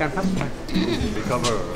กันสักห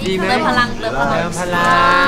ดีไหมพลังเติมพลังเติมพลัง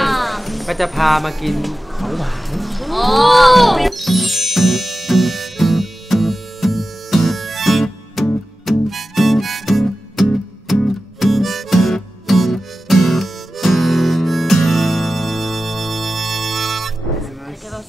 ก็จะพามากินของหวาน โอ้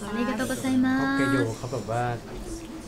อันนี้ก็ต้องใส่มาฮอกไกโดเขาแบบว่า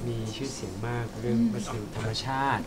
มีชื่อเสียงมากเรื่องวัสดุธรรมชาติ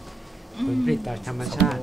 ผลผลิตจากธรรมชาติ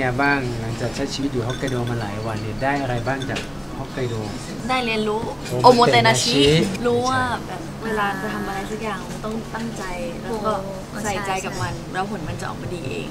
ไงบ้างหลังจากใช้ชีวิตอยู่ฮอกไกโดมาหลายวันเนี่ยได้อะไรบ้างจากฮอกไกโด ได้เรียนรู้โอโอโมโมเตเตนานาชิ ชิรู้ว่าแบบเวลาจะทำอะไรสักอย่างมันต้องตั้งใจแล้วก็ใส่ใจกับมัน แล้วผลมันจะออกมาดีเอง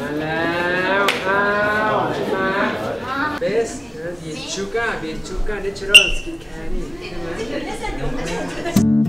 มาแล้วอ้าวมาเบสบีชูการ์บีชูการ์เนเชอรัลสกินแคร์นี่ใช่ไหม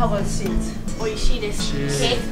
How about sweet? was it? Oishii Cake.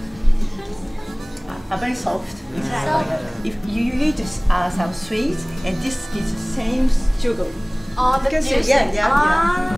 Uh, uh, very soft. Exactly. If you, eat just some sweet, and this is the same sugar. Oh, the because, juice. Yeah, yeah, ah. yeah.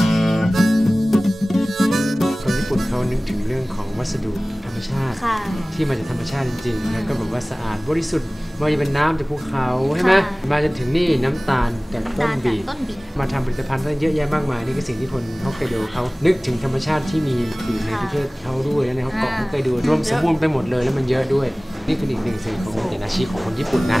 เขานึกถึงเรื่องของวัสดุธรรมชาติ ค่ะที่มาจากธรรมชาติจริงๆ แล้วก็แบบว่าสะอาดบริสุทธิ์ไมันจะเป็นน้ำจากภูเขาใช่ไหมค่ะมาจนถึงนี่น้ำตาลจากต้นตาลบีจากต้นบีมาทำผลิตภัณฑ์ได้เยอะแยะมากมายนี่คือสิ่งที่คนฮอกไกโดเขานึกถึงธรรมชาติที่มีอยู่ในประเทศเขาด้วยและในเกาะฮอกไกโดรวมสมบูรณ์ไปหมดเลยแล้วมันเยอะด้วย นี่คืออีกหนึ่งสิ่งของเจนาชีของคนญี่ปุ่นนะ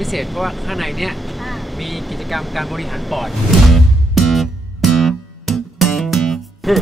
พิเศษเพราะว่าข้างในเนี่ยมีกิจกรรมการบริหารปอด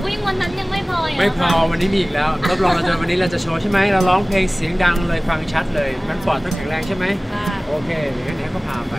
อุ้ยวันนั้นยังไม่พออีกไม่พอเหรคะวันนี้มีอีกแล้วรับรองเราจะวันนี้เราจะโชว์ใช่ไหมเราร้องเพลงเสียงดังเลยฟังชัดเลยมันปอดต้องแข็งแรงใช่ไหมค่ะโอเคอย่างนั้นเดี๋ยวก็พาไป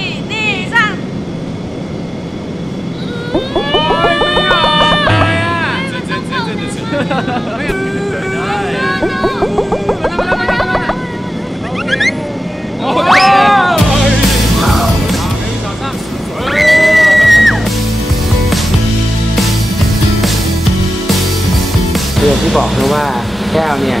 ที่บอกนะว่าแก้วเนี่ย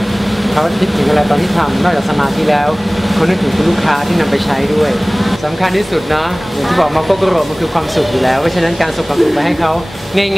เขาคิดถึงอะไรตอนที่ทำนอกจากสมาธิแล้วเขานึกถึงลูกค้าที่นำไปใช้ด้วย สำคัญที่สุดเนาะอย่างที่บอกมาโกโกโรมันคือความสุขอยู่แล้วเพราะฉะนั้นการส่งความสุขไปให้เขา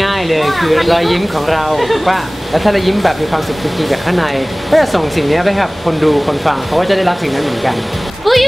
ง่าย ๆ เลยคือรอยยิ้มของเราว่าแล้วถ้าเรายิ้มแบบมีความสุขจริงๆจากข้างในก็จะส่งสิ่งนี้ไปครับคนดูคนฟังเขาก็จะได้รับสิ่งนั้นเหมือนกันฟูย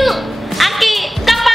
อากิกับไป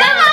กับไป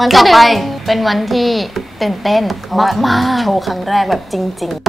วันต่อไปเป็นวันที่ ตื่นเต้นมากมาโชว์ครั้งแรกแบบจริง ๆ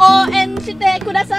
โอเอ็นชิเตะกุดาไซ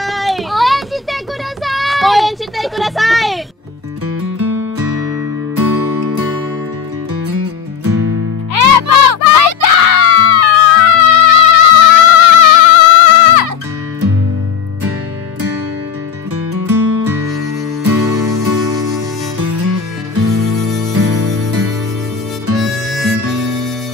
โอเอ็นชิเตะกุดาไซโอเอ็นชิเตะกุดาไซ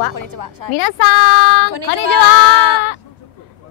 は。こんにちは。ใช่皆さんこんにちは。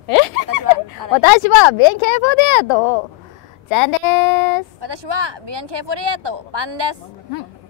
え？私は BNK48 ちゃんです。私は BNK48 パンです、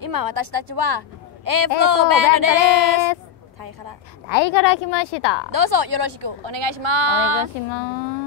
今私たちは A4 A4 バンドでです。すタイから。タイから来ました。どうぞよろしくお願いしおます。願いします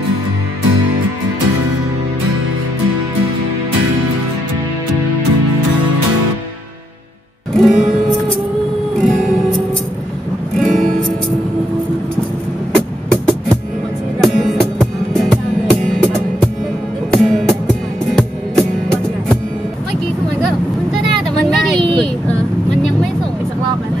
ว่าอะไร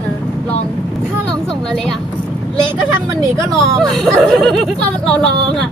เออ ลอง ถ้าลองส่งแล้วเละอะเละก็ช่างมันหนีก็ลองอะ ก็เราลองอะ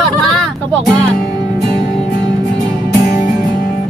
บอกมาเขาบอกว่า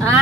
อ่า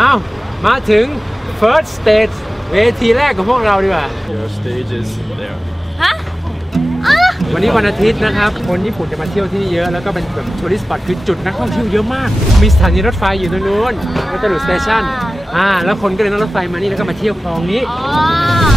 อ้าวมาถึง first stage เวทีแรกของพวกเราดีกว่า Your stage is there. วันนี้วันอาทิตย์นะครับ คนญี่ปุ่นจะมาเที่ยวที่นี่เยอะ แล้วก็เป็นแบบทัวริสต์สปอตคือจุดนักท่องเที่ยวเยอะมาก มีสถานีรถไฟอยู่ตรงนู้นก็จะดูสเตชันอ่า แล้วคนก็เลยนั่งรถไฟมานี่แล้วก็มาเที่ยวคลองนี้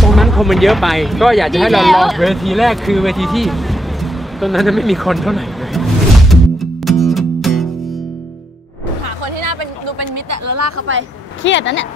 ตรงนั้นคนมันเยอะไป ก็อยากจะให้เราลองเวทีแรกคือเวทีที่ตรงนั้นจะไม่มีคนเท่าไหร่เลยหาคนที่น่าเป็นดูเป็นมิตรอะแล้วลากเขาไป เครียดนะเนี่ย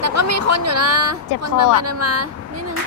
แต่ก็มีคนอยู่นะเจ็บคนคอเดินไปอะเดินมานิดนึง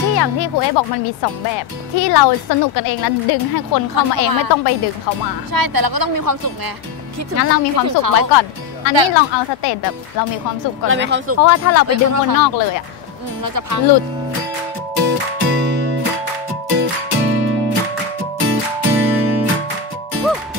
ที่อย่างที่ครูเอบอกมันมีสองแบบ ที่เราสนุกกันเองแล้วดึงให้คนเข้ามาเองไม่ต้องไปดึงเขามา ใช่แต่เราก็ต้องมีความสุขไง คิดถึง งั้นเรามีความสุข ดถึง ไว้ก่อน อันนี้ แต่ ลองเอาสเตจแบบเรามีความสุขก่อน เรามี ไห ความสุข เพราะว่าถ้าเราไปดึงคนนอกเลยอ่ะ อืมเราจะพัง หลุด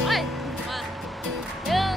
เอ้ยมา หนึ่ง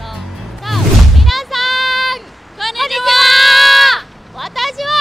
สองสามมินาซัง こんにちは私は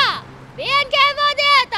BNK48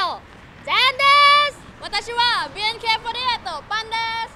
ジャンです私は BNK48 パンです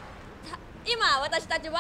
た今私たちは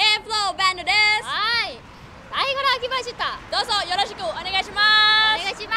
はい A フローバンドですはい最後の来ましたどうぞよろしくお願いしおます願いしま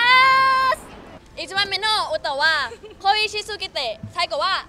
す一番目の歌は恋しすぎて最後は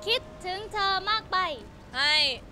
คิดถึงเธอมากไป はい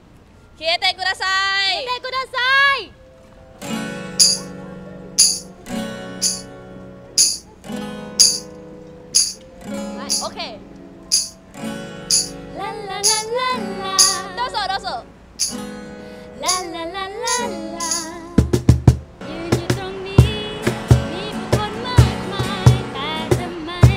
消えてください เด็กกุดาไซ はい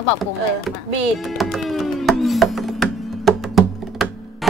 เออเขียนว่าปรับปรุงเอเลยอบีด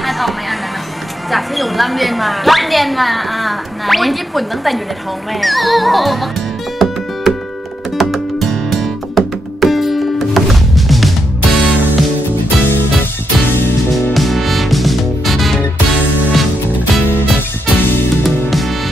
อ่านออกไหมอ่านนั้นอะจากที่หนูร่ำเรียนมาร่ำเรียนมาอ่าไหนพูดญี่ปุ่นตั้งแต่อยู่ในท้องแม่โอ้โห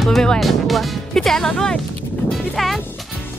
มันไม่ไหวแล้วกลัว พี่แจนเราด้วย พี่แจน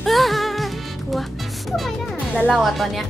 เอ้ยกลัวทำไมได้ แล้วเราอะตอนเนี้ย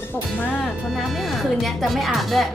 กระปรกมากเพราะน้ำไม่อาบคืนเนี้ยจะไม่อาบด้วย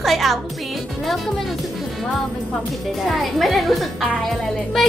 เคยอาบพวกนี้แล้วก็ไม่รู้สึกถึงว่าเป็นความผิดใดๆ ใช่ ไม่ได้รู้สึกอายอะไรเลยไม่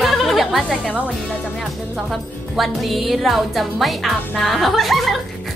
เราอยากมั่นใจกันว่าวันนี้เราจะไม่อาบหนึ่งสองสามวันนี้เราจะไม่อาบน้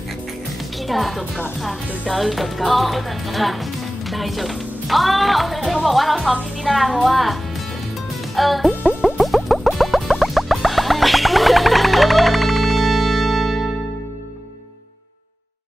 ำคิดวจบก่อนค่ะจบเจอจบก่อนค่ได้จบอ๋อโอเคเขาบอกว่าเราซ้อมที่นี่ได้เพราะว่า เออ